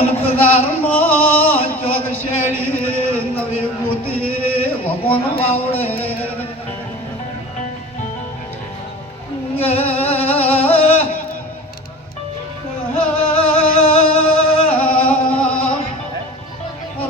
મોહન બજારમાં ચોક શેડી નવી બુતી ભગવાન વાવડે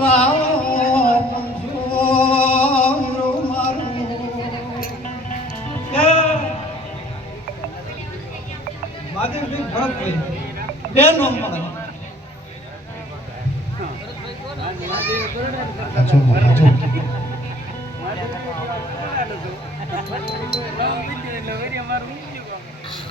રામ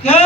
કે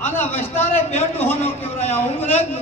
આના વસ્તારે બેટ હોનો કેવરાય હું ન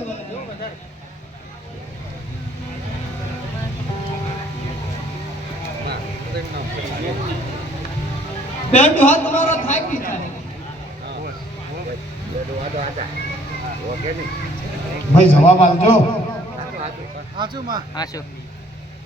બેટ હાથ તમારા થાકી જાય ભાઈ જવાબ આપજો. હાચું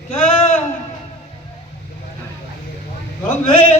કે ગોમભાઈ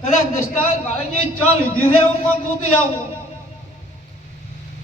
કદાચ દસ્તાવેજ વાળીની ચા લીધી છે હું પણ દૂધી આવું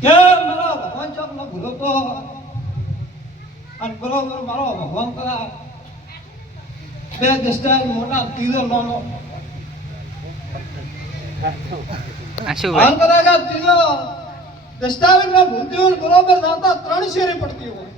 કે મારા ભગવાન ચોક નો ભૂલો તો અને બરોબર મારો ભગવાન કદા બે દસ્તાવેજ મોટા લોનો હાચું ભાઈ? ત્રીજો દસ્તાવેજમાં ભૂલતી હોય ને બરોબર થતા ત્રણ શેરી પડતી હોય.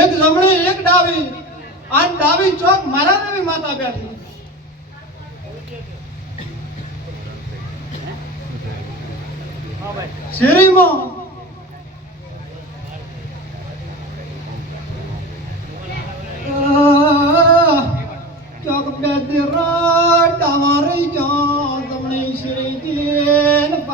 એક જમણી, એક ડાવી આ ડાવી ચોક મારા નવી માતા બેઠી. શેરીમાં ચોક બે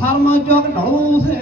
પાદરો ચોક ઢળવું છે.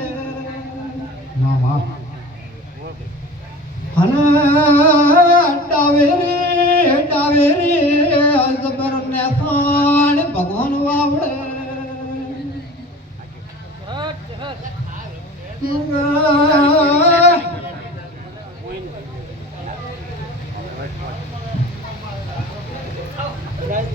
ભગવાન વાવડે.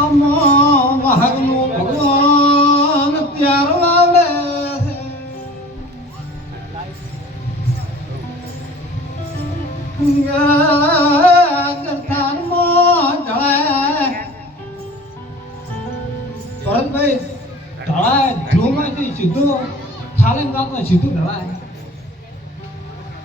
આમાં વાહગનું ભગવાન ત્યાર ભરતભાઈ, ઢળાય, ધ્રુવમાંથી સીધું ખાલી સીધું ઢળાય.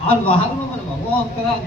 હાલ વાહનમાં મને ભગવાન કરાય.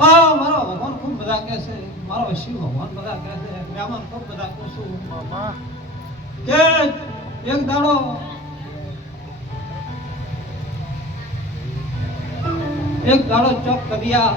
આ મારો ભગવાન ખૂબ બધા કહે છે. મારો શિવ ભગવાન બધા કહે છે. મહેમાન ખૂબ બધા કહું છું. કે એક દાડો એક દાડો ચોક કદિયા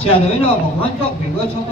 શ્યાદવીનો ભગવાન ચોક ભેગો છો તો